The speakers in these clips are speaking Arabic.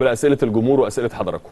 باسئله الجمهور وأسئلة حضراتكم.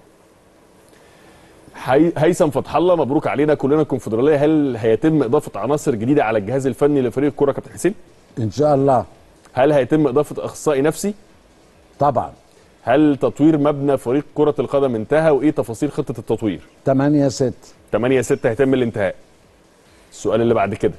حي... هيثم فتح الله مبروك علينا. كلنا الكونفدراليه هل هيتم إضافة عناصر جديدة على الجهاز الفني لفريق الكرة كابتن حسين؟ إن شاء الله. هل هيتم إضافة أخصائي نفسي؟ طبعا. هل تطوير مبنى فريق كرة القدم انتهى؟ وإيه تفاصيل خطة التطوير؟ 8 6 8 6 هيتم الانتهاء. السؤال اللي بعد كده.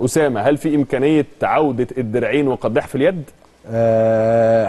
أسامة هل في إمكانية عودة الدرعين وقدح في اليد؟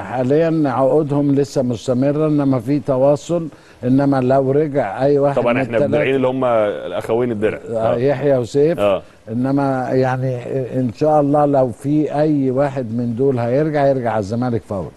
حاليا عقودهم لسه مستمرة إنما في تواصل إنما لو رجع أي واحد طبعا إحنا التلاتة- اللي هم الأخوين الدرع آه، يحيى وسيف. آه. إنما يعني إن شاء الله لو في أي واحد من دول هيرجع يرجع على الزمالك فورا.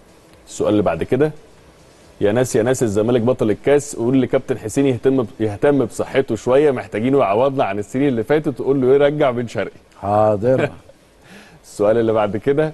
السؤال اللي بعد كده يا ناس يا ناس الزمالك بطل الكاس قول لكابتن حسين يهتم يهتم بصحته شوية محتاجينه يعوضنا عن السنين اللي فاتت وقول له يرجع بن شرقي. حاضر. السؤال اللي بعد كده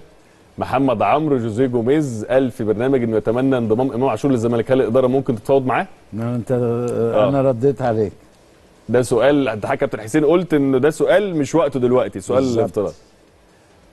محمد عمرو جوزيه جوميز قال في برنامج إنه يتمنى انضمام إمام عاشور للزمالك هل الإدارة ممكن تتفاوض معاه؟ انت أنا رديت عليك. ده سؤال أنت حضرتك كابتن حسين قلت إن ده سؤال مش وقته دلوقتي سؤال. الافتراض.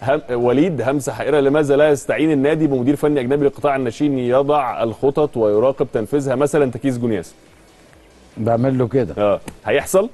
هم وليد همسة حائرة لماذا لا يستعين النادي بمدير فني أجنبي لقطاع الناشئين يضع الخطط ويراقب تنفيذها مثلا تكيس جونياس؟ بعمل له كده. آه. هيحصل؟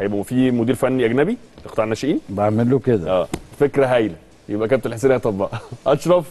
هيبقى في مدير فني أجنبي لقطاع الناشئين؟ بعمل له كده. آه. فكرة هايلة. يبقى كابتن حسين هيطبقها أشرف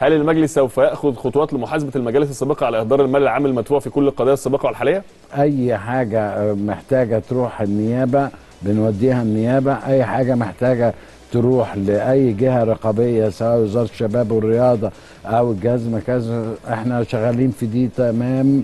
هل المجلس سوف يأخذ خطوات لمحاسبة المجالس السابقة على إهدار المال العام المدفوع في كل القضايا السابقة والحالية؟ أي حاجة محتاجة تروح النيابة بنوديها النيابة أي حاجة محتاجة تروح لأي جهة رقابية سواء وزارة الشباب والرياضة أو الجهاز المركزي إحنا شغالين في دي تمام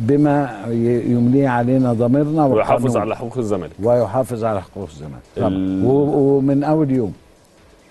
بما يمليه علينا ضميرنا ويحافظ. على حقوق الزمالك. ويحافظ على حقوق الزمالك ال- ومن أول يوم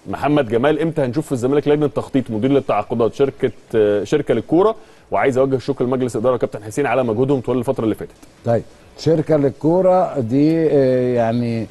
محمد جمال إمتى هنشوف في الزمالك لجنة تخطيط مدير للتعاقدات شركة آه، شركة للكورة وعايز أوجه الشكر لمجلس الاداره كابتن حسين على مجهودهم طوال الفترة اللي فاتت. طيب شركة للكورة دي آه، يعني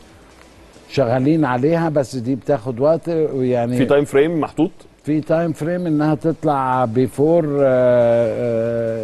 شغالين عليها بس دي بتاخد وقت يعني في time frame محطوط في time frame إنها تطلع before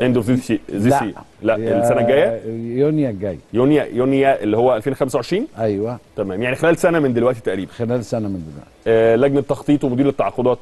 end of this لا. لا السنة الجاية؟ يونيو الجاي. يونيو يونيو اللي هو 2025 أيوه. تمام. يعني خلال سنة من دلوقتي تقريبا. خلال سنة من دلوقتي. آه، لجنة تخطيط ومدير للتعاقدات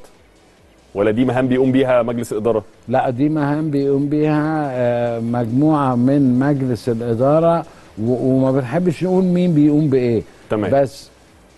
ولا دي مهام بيقوم بيها مجلس الاداره لا دي مهام بيقوم بيها آه، مجموعة من مجلس الإدارة وما بنحبش نقول مين بيقوم بإيه. تمام. بس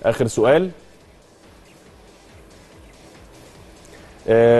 آخر سؤال.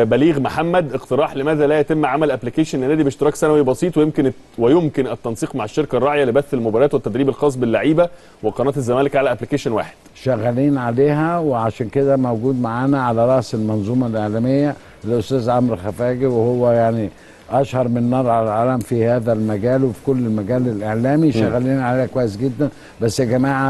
بليغ محمد اقتراح لماذا لا يتم عمل application لنادي باشتراك سنوي بسيط ويمكن ويمكن التنسيق مع الشركة الراعية لبث المباريات والتدريب الخاص باللعيبة وقناة الزمالك على application واحد. شغالين عليها وعشان كده موجود معانا على رأس المنظومة الإعلامية الأستاذ عمرو خفاجي وهو يعني أشهر من نار على العالم في هذا المجال وفي كل المجال الإعلامي. شغالين عليها كويس جدا. بس يا جماعة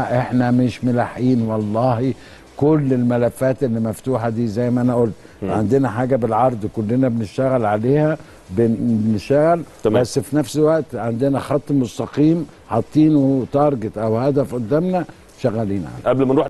إحنا مش ملاحقين والله. كل الملفات اللي مفتوحة دي زي ما أنا قلت. عندنا حاجة بالعرض كلنا بنشتغل عليها بن- بنشتغل. تمام. بس في نفس الوقت عندنا خط مستقيم حاطينه تارجت أو هدف قدامنا شغالين عليه. قبل ما نروح